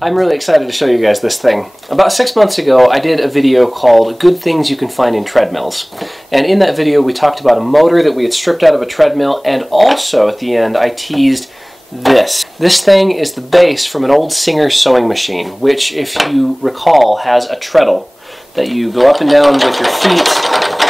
I'm really excited to show you guys this thing. About six months ago, I did a video called Good Things You Can Find in Treadmills. And in that video, we talked about a motor that we had stripped out of a treadmill, and also at the end, I teased this. This thing is the base from an old Singer sewing machine, which, if you recall, has a treadle that you go up and down with your feet,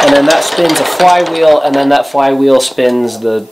and then that spins a flywheel, and then that flywheel spins the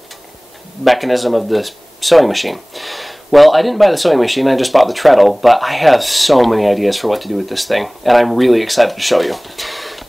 mechanism of the sewing machine. Well, I didn't buy the sewing machine, I just bought the treadle, but I have so many ideas for what to do with this thing, and I'm really excited to show you.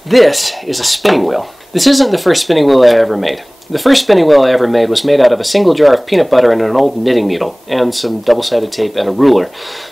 This is a spinning wheel. This isn't the first spinning wheel I ever made. The first spinning wheel I ever made was made out of a single jar of peanut butter and an old knitting needle, and some double-sided tape and a ruler.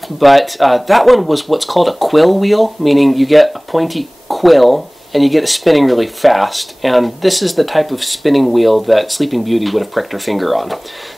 But uh, that one was what's called a quill wheel, meaning you get a pointy quill and you get it spinning really fast. And this is the type of spinning wheel that Sleeping Beauty would have pricked her finger on.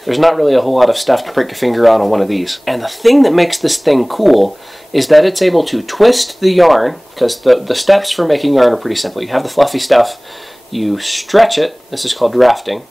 There's not really a whole lot of stuff to prick your finger on on one of these. And the thing that makes this thing cool is that it's able to twist the yarn, because the, the steps for making yarn are pretty simple. You have the fluffy stuff, you stretch it, this is called drafting,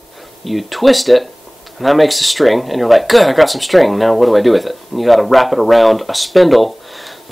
you twist it, and that makes a string, and you're like, good, I got some string, now what do I do with it? And you gotta wrap it around a spindle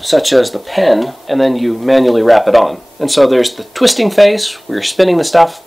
such as the pen, and then you manually wrap it on. And so there's the twisting phase, where you're spinning the stuff,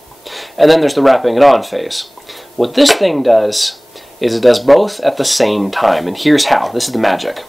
and then there's the wrapping it on phase. What this thing does is it does both at the same time, and here's how. This is the magic.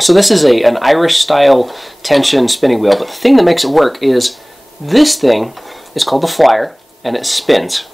So this is a, an Irish-style tension spinning wheel, but the thing that makes it work is this thing is called the flyer, and it spins.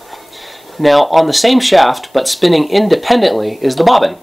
Now, on the same shaft, but spinning independently, is the bobbin.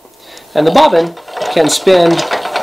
And the bobbin can spin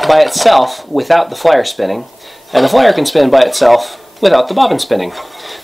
by itself without the flyer spinning, and the flyer can spin by itself without the bobbin spinning.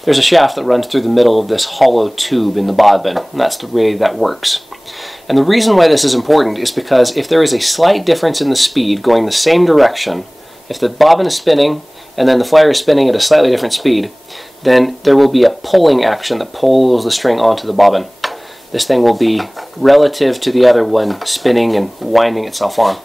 There's a shaft that runs through the middle of this hollow tube in the bobbin, and that's the way that works. And the reason why this is important is because if there is a slight difference in the speed going the same direction, if the bobbin is spinning and then the flyer is spinning at a slightly different speed, then there will be a pulling action that pulls the string onto the bobbin. This thing will be relative to the other one spinning and winding itself on.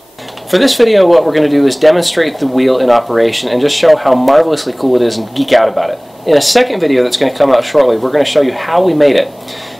For this video what we're going to do is demonstrate the wheel in operation and just show how marvelously cool it is and geek out about it. In a second video that's going to come out shortly we're going to show you how we made it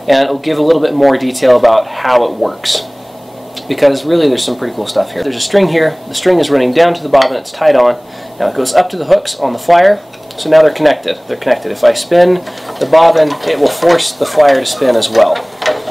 and it'll give a little bit more detail about how it works because really there's some pretty cool stuff here. There's a string here, the string is running down to the bobbin, it's tied on, now it goes up to the hooks on the flyer, so now they're connected. They're connected. If I spin the bobbin, it will force the flyer to spin as well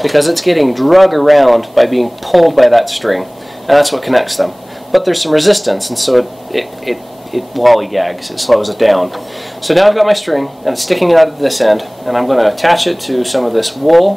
because it's getting drug around by being pulled by that string and that's what connects them but there's some resistance, and so it, it, it, it lollygags, it slows it down. So now I've got my string, and it's sticking out of this end, and I'm going to attach it to some of this wool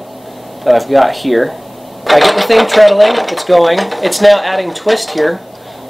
that I've got here. I get the thing treadling, it's going. It's now adding twist here.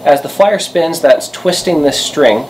As the flyer spins, that's twisting this string.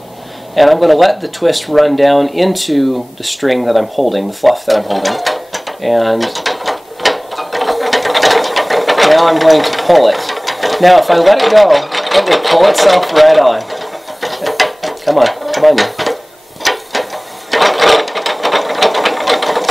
And I'm going to let the twist run down into the string that I'm holding, the fluff that I'm holding. And now I'm going to pull it. Now if I let it go, it will pull itself right on. Come on, come on you.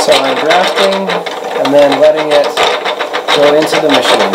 So I'm drafting and then letting it go into the machine.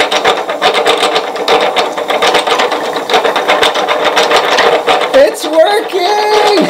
It's working!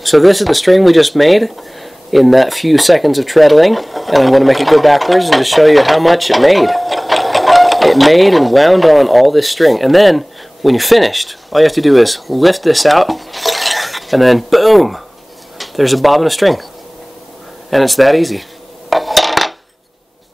so this is the string we just made in that few seconds of treadling and I'm going to make it go backwards and just show you how much it made it made and wound on all this string. And then when you're finished, all you have to do is lift this out and then boom, there's a bobbin of string. And it's that easy.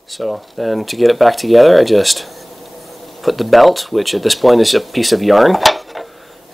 So then to get it back together, I just put the belt, which at this point is a piece of yarn,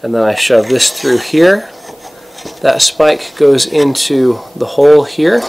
and then I shove this through here. That spike goes into the hole here,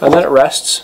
and then it rests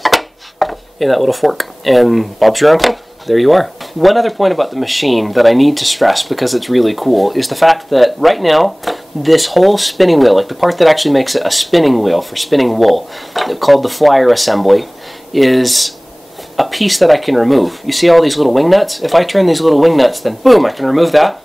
in that little fork. And Bob's your uncle. There you are. One other point about the machine that I need to stress because it's really cool is the fact that right now this whole spinning wheel, like the part that actually makes it a spinning wheel for spinning wool, called the flyer assembly, is a piece that I can remove. You see all these little wing nuts? If I turn these little wing nuts, then boom, I can remove that.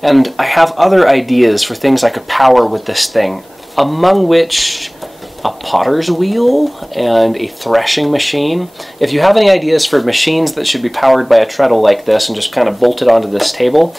And I have other ideas for things I could power with this thing, among which a potter's wheel and a threshing machine. If you have any ideas for machines that should be powered by a treadle like this and just kind of bolted onto this table,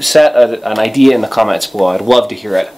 set a, an idea in the comments below. I'd love to hear it.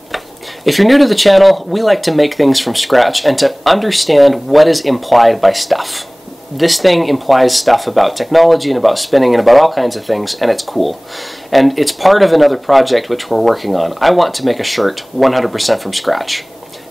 If you're new to the channel, we like to make things from scratch and to understand what is implied by stuff. this thing implies stuff about technology and about spinning and about all kinds of things, and it's cool. And it's part of another project which we're working on. I want to make a shirt 100% from scratch,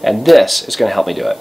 and this is going to help me do it.